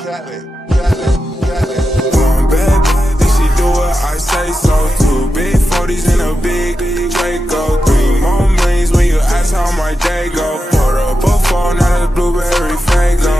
Exactly. Exactly. Exactly. One bad bitch, she do what I say so. Two big 40s and a big Draco. Three more millions when you ask how my day go. Put up a phone, not a blueberry Faygo.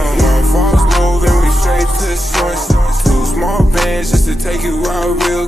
False move and we straight to the source. Two small bands just to take you out real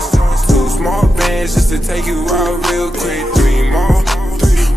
source. Two small bands just to take you out real quick. Three more.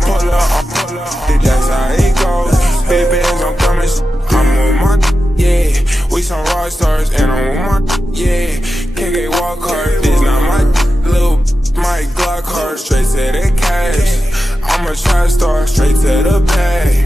Pull up, pull up. That's how it goes. Big bands, I'm coming. I'm on my yeah. We some rock stars and I'm on my yeah. KK walk hard. This not my little my Glock hard. Straight to the cash. I'm a trap star. Straight to the pay.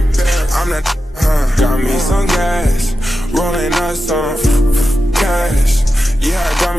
I'm the huh. Got me some gas. Rolling up some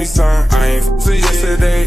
me some. I ain't f to yesterday.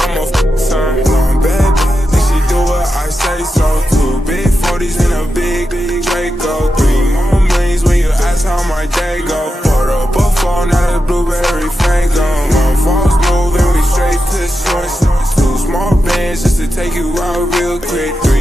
I'm a f some. One bad bitch, she do what I say so. Two big 40s and a big Draco. Three more millions when you ask how my day go. Put up a phone, not a blueberry Faygo. One false move and we straight to source. Two small bands just to take you out real quick. Three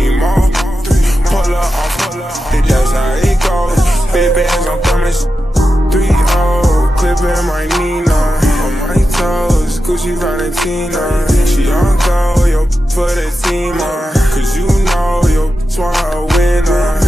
19. Uh, she on call, yo, for the team on. Cause you know, yo, want a winner.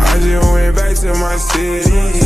I just went back to my city.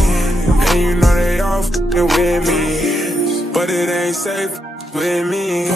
And you know they all fing with me. But it ain't safe with me.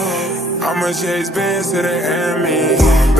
I'ma chase bands to the end me.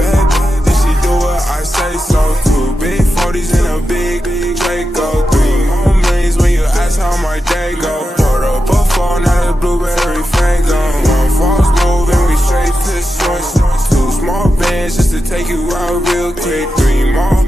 You out real quick. Three more.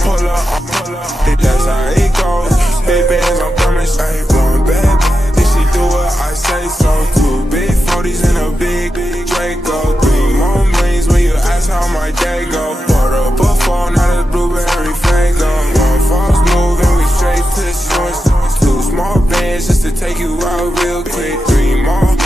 Pull up, pull up. That's how it goes. Big bands, I'm coming straight. One bad bitch, she do what I say so. Two big 40s and a big Draco. Three more millions when you ask how my day go. Put up a phone, not a blueberry Faygo. One false move and we straight to the. Two small bands just to take you out real quick. Three more.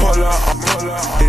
Pull up, pull up.